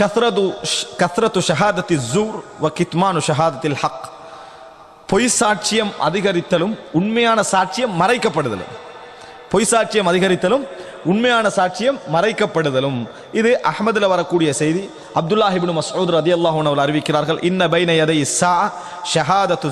கத்ரது கத்ரத்து ஷஹாதத்தி ஜூர் வ கித்மானு ஷஹாதத்தில் ஹக். பொய் சாட்சியம் அதிகரித்தலும் உண்மையான சாட்சியம் மறைக்கப்படுதலும். பொய் சாட்சியம் அதிகரித்தலும் உண்மையான சாட்சியம் மறைக்கப்படுதலும். இது அஹ்மதுல வரக்கூடிய செய்தி. அப்துல்லாஹிபின் மசூத் ரதி அல்லாஹூன் அவர் அறிவிக்கிறார்கள் இன்ன பைன யதை சா ஷஹாதத்து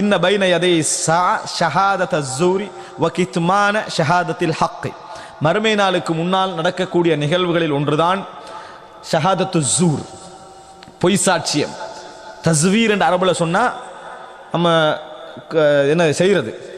இன்ன பைன யதை சா ஷஹாதத் ஜூரி வ கித்மான ஷஹாதத்தில் ஹக்கை. மறுமை நாளுக்கு முன்னால் நடக்கக்கூடிய நிகழ்வுகளில் ஒன்றுதான் ஷஹாதத்து ஜூர் பொய் சாட்சியம். தஸ்வீர் என்று அரபில் சொன்னால் நம்ம க- என்ன செய்கிறது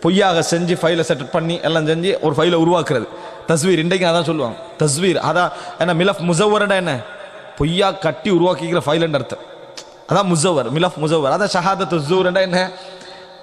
பொய்யாக செஞ்சு ஃபைலை செட் பண்ணி எல்லாம் செஞ்சு ஒரு ஃபைலை உருவாக்குறது. தஸ்வீர் இன்றைக்கு அதான் சொல்லுவாங்க. தஸ்வீர் அதான் என்ன மிலஃப் முசவரடா என்ன? பொய்யா கட்டி உருவாக்கிக்கிற ஃபைலுன்னு அர்த்தம். அதான் முசவர் மிலஃப் முசவர் அதான் ஷஹாதத்து ஜூர்ண்டா என்ன?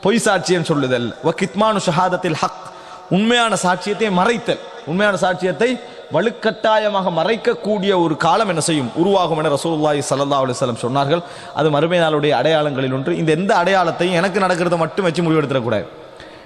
பொய் சாட்சியம் சொல்லுதல். வ கித்மானு ஷஹாதத்தில் ஹக் உண்மையான சாட்சியத்தை மறைத்தல். உண்மையான சாட்சியத்தை வலுக்கட்டாயமாக மறைக்கக்கூடிய ஒரு காலம் என்ன செய்யும்? உருவாகும் என ரசூல்லாய் சல்லா அலைஹி சொன்னார்கள். அது மறுமை நாளுடைய அடையாளங்களில் ஒன்று. இந்த எந்த அடையாளத்தையும் எனக்கு நடக்கிறத மட்டும் வச்சு முடிவெடுத்துடக்கூடாது.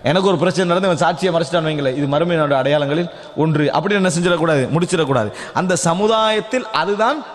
எனக்கு ஒரு பிரச்சனை நடந்து அவன் சாட்சியை மறைச்சிட்டான் வைங்களேன். இது மறுமை அடையாளங்களில் ஒன்று. அப்படி என்ன செஞ்சிடக்கூடாது? முடிச்சிடக்கூடாது. அந்த சமுதாயத்தில் அதுதான்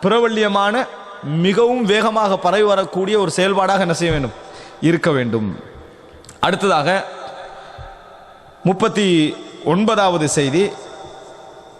பிரபல்யமான மிகவும் வேகமாக பரவி வரக்கூடிய ஒரு செயல்பாடாக என்ன செய்ய வேண்டும்? இருக்க வேண்டும். அடுத்ததாக முப்பத்தி ஒன்பதாவது செய்தி.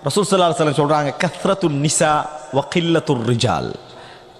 ரசூல் சல்லா சலம் வஸல்லம் சொல்றாங்க கத்ரத்து நிசா வக்கில்லத்து ரிஜால்.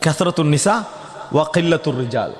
கத்ரத்து நிசா வக்கில்லத்து ரிஜால்.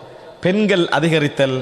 பெண்கள் அதிகரித்தல்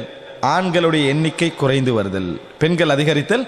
ஆண்களுடைய எண்ணிக்கை குறைந்து வருதல். பெண்கள் அதிகரித்தல்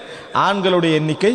ஆண்களுடைய எண்ணிக்கை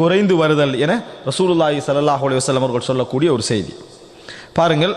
குறைந்து வருதல் என ரசூலுல்லாஹி ஸல்லல்லாஹு அலைஹி அவர்கள் சொல்லக்கூடிய ஒரு செய்தி. பாருங்கள்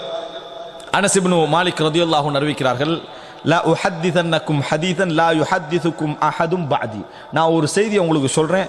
அனஸ் மாலிக் ரதியல்லாஹு அன்ஹு அறிவிக்கிறார்கள் லா உஹத்திதன்னக்கும் ஹதீதன் லா யுஹத்திதுக்கும் அஹதும் பாதி நான் ஒரு செய்தியை உங்களுக்கு சொல்கிறேன்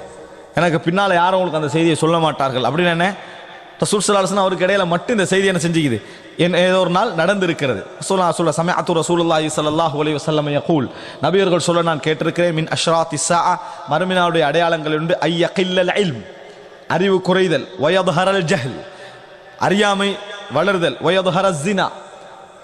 எனக்கு பின்னால் யாரும் உங்களுக்கு அந்த செய்தியை சொல்ல மாட்டார்கள். அப்படின்னு என்ன? ரசூல் சலாஹன் அவருக்கு இடையில மட்டும் இந்த செய்தி என்ன செஞ்சுக்குது. என் ஏதோ ஒரு நாள் நடந்திருக்கிறது. சொல்லா சொல்ல சமயத்து ரசூலுல்லாஹி சல்லாஹ் ஒலி வசல்லமைய கூல் நபியர்கள் சொல்ல நான் கேட்டிருக்கிறேன் மின் அஷ்ராத் இசா மறுமினாவுடைய அடையாளங்கள் உண்டு ஐய கில்லல் இல்ம் அறிவு குறைதல் வயதுஹரல் ஜஹல் அறியாமை வளர்தல் வயதுஹர ஜினா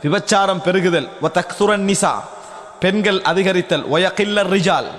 விபச்சாரம் பெருகுதல் வ தக்சுரன் நிசா பெண்கள் அதிகரித்தல் வயகில்ல ரிஜால்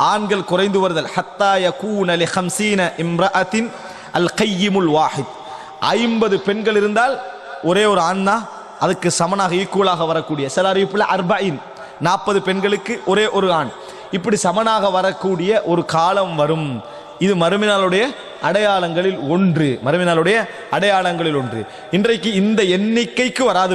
ஆண்கள் குறைந்து வருதல். ஹத்தா யகூன லி ஹம்சீன இம்ரஅத்தின் அல் கையிமுல் வாஹித். ஐம்பது பெண்கள் இருந்தால் ஒரே ஒரு ஆண் தான் அதுக்கு சமனாக ஈக்குவலாக வரக்கூடிய. சில அறிவிப்பில் அர்பாயின் நாற்பது பெண்களுக்கு ஒரே ஒரு ஆண். இப்படி சமனாக வரக்கூடிய ஒரு காலம் வரும். இது மறுமைநாளுடைய அடையாளங்களில் ஒன்று. மறுமைநாளுடைய அடையாளங்களில் ஒன்று. இன்றைக்கு இந்த எண்ணிக்கைக்கு வராது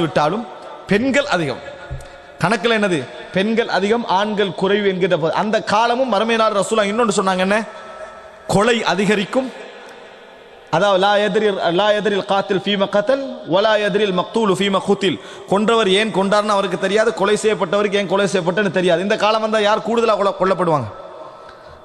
விட்டாலும் பெண்கள் அதிகம். கணக்கில் என்னது? பெண்கள் அதிகம் ஆண்கள் குறைவு என்கிற போது அந்த காலமும் மறுமையினால் ரசூலா இன்னொன்று சொன்னாங்க என்ன? கொலை அதிகரிக்கும். அதாவது லா எதிரில் லா எதிரில் காத்தில் ஃபீம கத்தல் ஒலா எதிரில் மக்தூல் ஃபீம குத்தில் கொன்றவர் ஏன் கொண்டார்னு அவருக்கு தெரியாது கொலை செய்யப்பட்டவருக்கு ஏன் கொலை செய்யப்பட்டன்னு தெரியாது. இந்த காலம் வந்தால் யார் கூடுதலாக கொல்ல கொல்லப்படுவாங்க?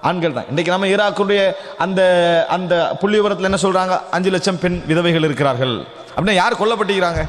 ஆண்கள் தான். இன்றைக்கு நம்ம ஈராக்குடைய அந்த அந்த புள்ளி விவரத்தில் என்ன சொல்கிறாங்க அஞ்சு லட்சம் பெண் விதவைகள் இருக்கிறார்கள். அப்படின்னா யார் கொல்லப்பட்டிருக்கிறாங்க?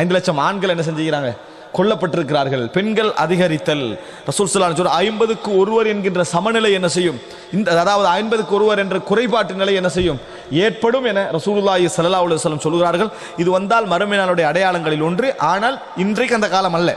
ஐந்து லட்சம் ஆண்கள் என்ன செஞ்சுக்கிறாங்க? கொல்லப்பட்டிருக்கிறார்கள். பெண்கள் அதிகரித்தல். ரசூல் ஸல்லல்லாஹு சொல்ற ஐம்பதுக்கு ஒருவர் என்கின்ற சமநிலை என்ன செய்யும்? இந்த அதாவது ஐம்பதுக்கு ஒருவர் என்ற குறைபாட்டு நிலை என்ன செய்யும்? ஏற்படும் என ரசூலுல்லாஹி சல்லா அலைஹி வஸல்லம் சொல்கிறார்கள். இது வந்தால் மறுமை அடையாளங்களில் ஒன்று. ஆனால் இன்றைக்கு அந்த காலம் அல்ல.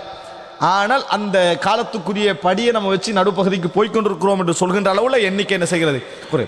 ஆனால் அந்த காலத்துக்குரிய படியை நம்ம வச்சு நடுப்பகுதிக்கு போய்கொண்டிருக்கிறோம் என்று சொல்கின்ற அளவில் எண்ணிக்கை என்ன செய்கிறது? ஒரு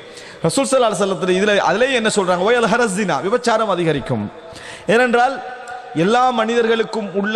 ரசூல் சல்லா செல்லத்தில் இதில் அதிலேயே என்ன சொல்கிறாங்க ஓயல் ஹரஸ்தினா விபச்சாரம் அதிகரிக்கும். ஏனென்றால் எல்லா மனிதர்களுக்கும் உள்ள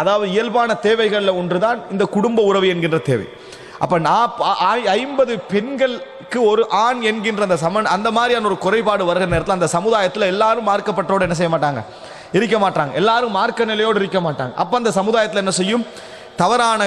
அதாவது இயல்பான தேவைகளில் ஒன்றுதான் இந்த குடும்ப உறவு என்கின்ற தேவை. அப்ப நான் ஐம்பது பெண்களுக்கு ஒரு ஆண் என்கின்ற அந்த சமன் அந்த மாதிரியான ஒரு குறைபாடு வருகிற நேரத்தில் அந்த சமுதாயத்தில் எல்லாரும் மார்க்கப்பட்டோடு என்ன செய்ய மாட்டாங்க? இருக்க மாட்டாங்க. எல்லாரும் மார்க்க நிலையோடு இருக்க மாட்டாங்க. அப்ப அந்த சமுதாயத்தில் என்ன செய்யும்? தவறான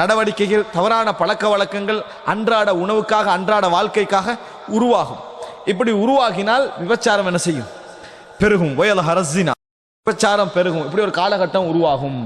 நடவடிக்கைகள் தவறான பழக்க வழக்கங்கள் அன்றாட உணவுக்காக அன்றாட வாழ்க்கைக்காக உருவாகும். இப்படி உருவாகினால் விபச்சாரம் என்ன செய்யும்? பெருகும். வயல் ஹரசினா பிரச்சாரம் பெருகும். இப்படி ஒரு காலகட்டம் உருவாகும்.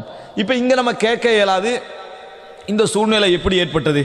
இப்போ இங்கே நம்ம கேட்க இயலாது. இந்த சூழ்நிலை எப்படி ஏற்பட்டது?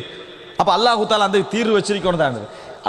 அப்போ அல்லாஹு தாலா அந்த தீர்வு வச்சிருக்கணும் தான்.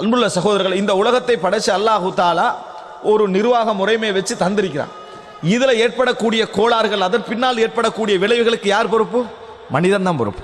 அன்புள்ள சகோதரர்கள் இந்த உலகத்தை படைச்சு அல்லாஹு தாலா ஒரு நிர்வாக முறைமையை வச்சு தந்திருக்கிறான். இதில் ஏற்படக்கூடிய கோளாறுகள் அதன் பின்னால் ஏற்படக்கூடிய விளைவுகளுக்கு யார் பொறுப்பு? மனிதன் தான் பொறுப்பு.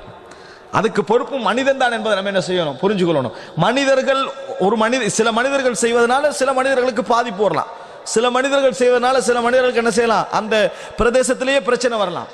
அதுக்கு பொறுப்பு மனிதன் தான் என்பதை நம்ம என்ன செய்யணும்? புரிஞ்சுக்கொள்ளணும். மனிதர்கள் ஒரு மனித சில மனிதர்கள் செய்வதனால சில மனிதர்களுக்கு பாதிப்பு வரலாம். சில மனிதர்கள் செய்வதனால சில மனிதர்களுக்கு என்ன செய்யலாம்? அந்த பிரதேசத்திலேயே பிரச்சனை வரலாம்.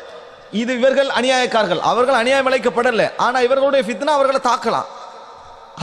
இது இவர்கள் அநியாயக்காரர்கள். அவர்கள் அநியாயம் இழைக்கப்படல ஆனா இவர்களுடைய ஃபித்னா அவர்களை தாக்கலாம்.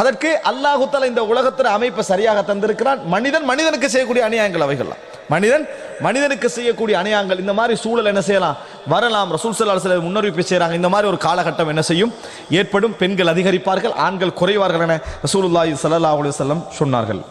அதற்கு அல்லாஹு இந்த உலகத்தில் அமைப்பை சரியாக தந்திருக்கிறான். மனிதன் மனிதனுக்கு செய்யக்கூடிய அநியாயங்கள் அவைகள்லாம். மனிதன் மனிதனுக்கு செய்யக்கூடிய அநியாயங்கள். இந்த மாதிரி சூழல் என்ன செய்யலாம்? வரலாம். ரசூல் சல்லா சில முன்னறிவிப்பு செய்கிறாங்க இந்த மாதிரி ஒரு காலகட்டம் என்ன செய்யும்? ஏற்படும். பெண்கள் அதிகரிப்பார்கள் ஆண்கள் குறைவார்கள் என ரசூலுல்லாஹி சல்லா அலைஹி சொன்னார்கள்.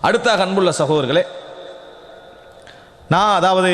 அடுத்த அன்புள்ள சகோதரர்களே நான் அதாவது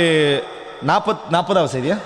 நாற்பத் நாற்பதாவது செய்தியா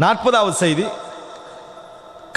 நாற்பதாவது செய்தி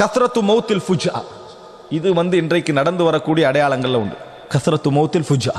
கஸ்ரத்து மௌத்தில் ஃபுஜா இது வந்து இன்றைக்கு நடந்து வரக்கூடிய அடையாளங்களில் உண்டு. கஸ்ரத்து மௌத்தில் ஃபுஜா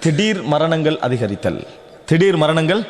திடீர் மரணங்கள் அதிகரித்தல். திடீர் மரணங்கள்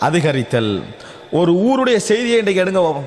அதிகரித்தல். ஒரு ஊருடைய செய்தியை இன்றைக்கு எடுங்க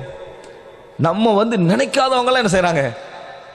நம்ம வந்து நினைக்காதவங்களாம் என்ன செய்கிறாங்க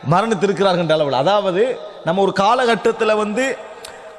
மரணித்திருக்கிறார்கள் அளவில். அதாவது நம்ம ஒரு காலகட்டத்தில் வந்து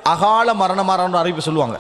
அகால மரண அறிவிப்பு சொல்லுவாங்க.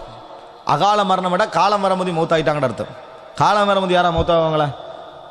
அகால மரணம் விட காலம் வரமதி மௌத்தாயிட்டாங்கன்னு அர்த்தம். காலம் வரமதி யாரா மௌத்தாவாங்களா?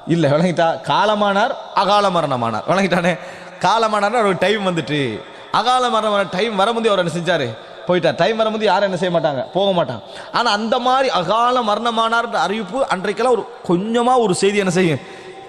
இல்லை விளங்கிட்டா. காலமானார் அகால மரணமானார். விளங்கிட்டானே. காலமானார் ஒரு டைம் வந்துட்டு. அகால மரணம் டைம் வரும்போது அவர் என்ன செஞ்சாரு? போயிட்டார். டைம் வரும்போது யாரும் என்ன செய்ய மாட்டாங்க? போக மாட்டாங்க. ஆனால் அந்த மாதிரி அகால மரணமானார் அறிவிப்பு அன்றைக்கெல்லாம் ஒரு கொஞ்சமாக ஒரு செய்தி என்ன செய்யும்?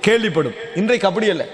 கேள்விப்படும். இன்றைக்கு அப்படி இல்லை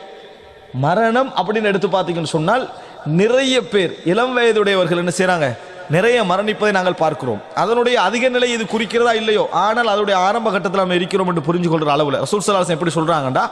மரணம் அப்படின்னு எடுத்து பார்த்தீங்கன்னு சொன்னால் நிறைய பேர் இளம் வயதுடையவர்கள் என்ன செய்கிறாங்க நிறைய மரணிப்பதை நாங்கள் பார்க்கிறோம். அதனுடைய அதிக நிலை இது குறிக்கிறதா இல்லையோ? ஆனால் அதனுடைய ஆரம்ப கட்டத்தில் நம்ம இருக்கிறோம் என்று புரிஞ்சு கொள்கிற அளவில். ரசூல் சலாசன் எப்படி சொல்கிறாங்கடா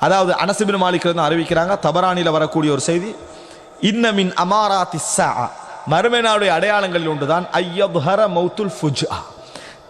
அதாவது அனசுபின் மாலிக் அறிவிக்கிறாங்க தபரானியில் வரக்கூடிய ஒரு செய்தி இன்னமின் அமாராத்தி மறுமைனாவுடைய அடையாளங்களில் ஒன்றுதான் ஐயப்ஹர மௌத்துல் ஃபுஜ்ஆ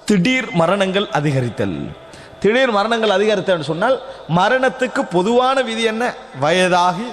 திடீர் மரணங்கள் அதிகரித்தல். திடீர் மரணங்கள் அதிகரித்தல் சொன்னால் மரணத்துக்கு பொதுவான விதி என்ன? வயதாகி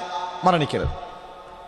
மரணிக்கிறது.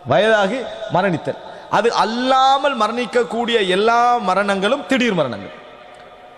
வயதாகி மரணித்தல். அது அல்லாமல் மரணிக்கக்கூடிய எல்லா மரணங்களும் திடீர் மரணங்கள்.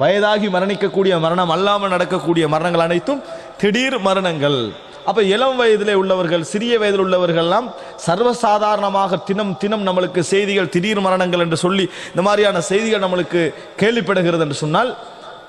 வயதாகி மரணிக்கக்கூடிய மரணம் அல்லாமல் நடக்கக்கூடிய மரணங்கள் அனைத்தும் திடீர் மரணங்கள். அப்ப இளம் வயதிலே உள்ளவர்கள் சிறிய வயதில் உள்ளவர்கள்லாம் சர்வசாதாரணமாக தினம் தினம் நம்மளுக்கு செய்திகள் திடீர் மரணங்கள் என்று சொல்லி இந்த மாதிரியான செய்திகள் நம்மளுக்கு கேள்விப்படுகிறது என்று சொன்னால்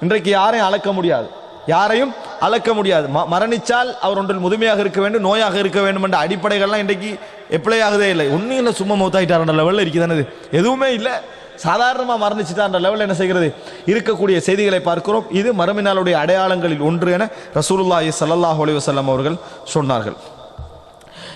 இன்றைக்கு யாரையும் அளக்க முடியாது. யாரையும் அளக்க முடியாது. ம- மரணிச்சால் அவர் ஒன்றில் முதுமையாக இருக்க வேண்டும் நோயாக இருக்க வேண்டும் என்ற அடிப்படைகள்லாம் இன்றைக்கு எப்ளை ஆகுதே இல்லை. ஒன்றும் இல்லை சும்மா மௌத்தாயிட்டார்ன்ற லெவலில் இருக்குது எதுவுமே இல்லை. சாதாரணமாக மரணிச்சுட்டான்ற லெவலில் என்ன செய்கிறது? இருக்கக்கூடிய செய்திகளை பார்க்கிறோம். இது மரமினாலுடைய அடையாளங்களில் ஒன்று என ரசூலுல்லாஹி சல்லாஹ் அலைஹி வஸல்லம் அவர்கள் சொன்னார்கள்.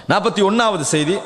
நாற்பத்தி ஒன்றாவது செய்தி.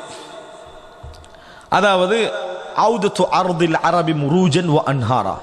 அதாவது அவுதத்து அர்தில் அரபி முரூஜன் வ அன்ஹாரா.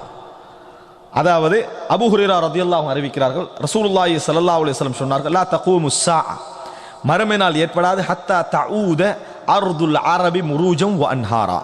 அதாவது அபு ஹுரேரா ரதியல்லாஹு அறிவிக்கிறார்கள். ரசூலுல்லாஹி ஸல்லல்லாஹு அலைஹி வஸல்லம் சொன்னார்கள் லா தகூமு ஸாஅ. மறுமை ஏற்படாது ஹத்தா தஊத அர்துல் அரபி முரூஜம் வ அன்ஹாரா.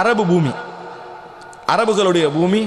அரபு பூமி அரபுகளுடைய பூமி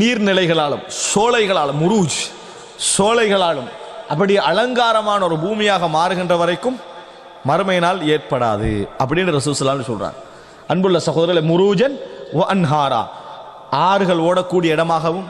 நீர்நிலைகளாலும் சோலைகளாலும் முரூஜ் சோலைகளாலும் அப்படி அலங்காரமான ஒரு பூமியாக மாறுகின்ற வரைக்கும் மறுமையினால் ஏற்படாது. அப்படின்னு ரசூசலான்னு சொல்கிறார் அன்புள்ள சகோதரர் முரூஜன் வ அன்ஹாரா. ஆறுகள் ஓடக்கூடிய இடமாகவும்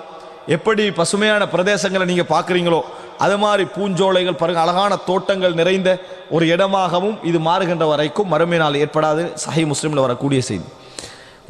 எப்படி பசுமையான பிரதேசங்களை நீங்கள் பார்க்குறீங்களோ அது மாதிரி பூஞ்சோலைகள் பாருங்கள் அழகான தோட்டங்கள் நிறைந்த ஒரு இடமாகவும் இது மாறுகின்ற வரைக்கும் மறுமை நாள் ஏற்படாது. சஹி முஸ்லீமில் வரக்கூடிய செய்தி.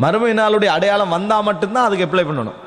மறுமை நாளுடைய அடையாளம் வந்தால் மட்டும்தான் அதுக்கு அப்ளை பண்ணணும்.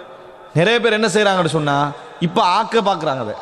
நிறைய பேர் என்ன செய்கிறாங்கன்னு சொன்னால் இப்போ ஆக்க பார்க்குறாங்க அதை.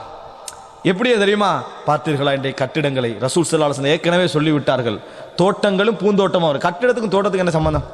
எப்படியே தெரியுமா? பார்த்தீர்களா? இன்றைய கட்டிடங்களை ரசூல் சல்லாஹ் ஏற்கனவே சொல்லிவிட்டார்கள். தோட்டங்களும் பூந்தோட்டமும் வரும். கட்டிடத்துக்கும் தோட்டத்துக்கு என்ன சம்மந்தம்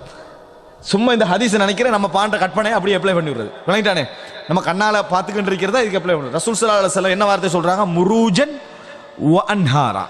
சும்மா இந்த ஹதீஸ் நினைக்கிறேன் நம்ம பாண்ட கற்பனை அப்படியே அப்ளை பண்ணி விடுறது விளங்கிட்டானே நம்ம கண்ணால பார்த்துக்கிட்டு இருக்கிறதா இதுக்கு அப்ளை பண்ணுறது ரசூல் சல்லா செல்லம் என்ன வார்த்தை சொல்றாங்க? முரூஜன் அன்ஹாரா.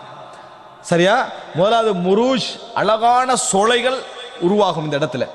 சரியா? முதலாவது முரூஜ் அழகான சோலைகள் உருவாகும் இந்த இடத்துல.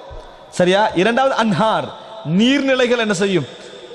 சரியா? இரண்டாவது அன்ஹார் நீர்நிலைகள் என்ன செய்யும்?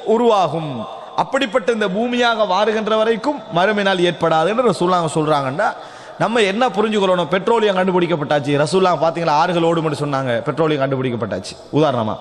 உருவாகும். அப்படிப்பட்ட இந்த பூமியாக வாருகின்ற வரைக்கும் மறுமையினால் ஏற்படாது என்று ரசூல்லாங்க சொல்றாங்கன்னா நம்ம என்ன புரிஞ்சுக்கொள்ளணும்? பெட்ரோலியம் கண்டுபிடிக்கப்பட்டாச்சு. ரசூல்லா பார்த்தீங்களா ஆறுகள் ஓடும்னு சொன்னாங்க. பெட்ரோலியம் கண்டுபிடிக்கப்பட்டாச்சு. உதாரணமாக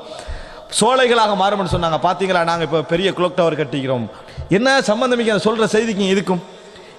சோலைகளாக மாறும்னு சொன்னாங்க. பார்த்தீங்களா நாங்கள் இப்போ பெரிய குளோக் டவர் கட்டிக்கிறோம். என்ன சம்பந்தம் இங்க? சொல்கிற செய்திக்கு இதுக்கும்.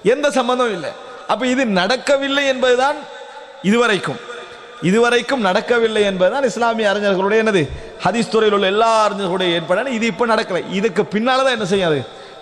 எந்த சம்பந்தமும் இல்லை. அப்போ இது நடக்கவில்லை என்பதுதான் இதுவரைக்கும். இதுவரைக்கும் நடக்கவில்லை என்பதுதான் இஸ்லாமிய அறிஞர்களுடைய என்னது? ஹதீஸ் துறையில் உள்ள எல்லா அறிஞர்களுடைய ஏற்பாடான இது இப்போ நடக்கலை. இதுக்கு பின்னால் தான் என்ன செய்யாது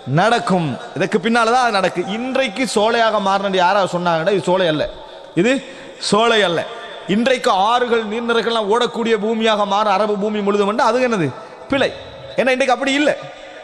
நடக்கும். இதுக்கு பின்னால் தான் அது நடக்கு. இன்றைக்கு சோலையாக மாறினது யாராவது சொன்னாங்கன்னா இது சோலை அல்ல. இது சோலை அல்ல. இன்றைக்கு ஆறுகள் நீர்நிறைகள்லாம் ஓடக்கூடிய பூமியாக மாற அரபு பூமி முழுதும் வந்து அது என்னது? பிழை. ஏன்னா இன்றைக்கு அப்படி இல்லை.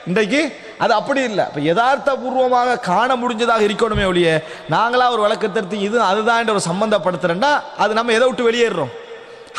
இன்றைக்கு அது அப்படி இல்லை. இப்போ யதார்த்த பூர்வமாக காண முடிஞ்சதாக இருக்கணுமே ஒழிய நாங்களாக ஒரு வழக்கத்திற்கு இது அதுதான் ஒரு சம்பந்தப்படுத்துறேன்னா அது நம்ம எதை விட்டு வெளியேறுறோம்?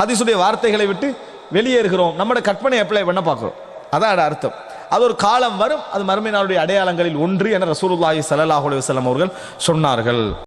ஹதீசுடைய வார்த்தைகளை விட்டு வெளியேறுகிறோம். நம்மளோட கற்பனை அப்ளை பண்ண பார்க்குறோம். அதான் அர்த்தம். அது ஒரு காலம் வரும். அது மறுமை நாளுடைய அடையாளங்களில் ஒன்று என ரசூலுல்லாஹி ஸல்லல்லாஹு அலுவலம் அவர்கள் சொன்னார்கள்.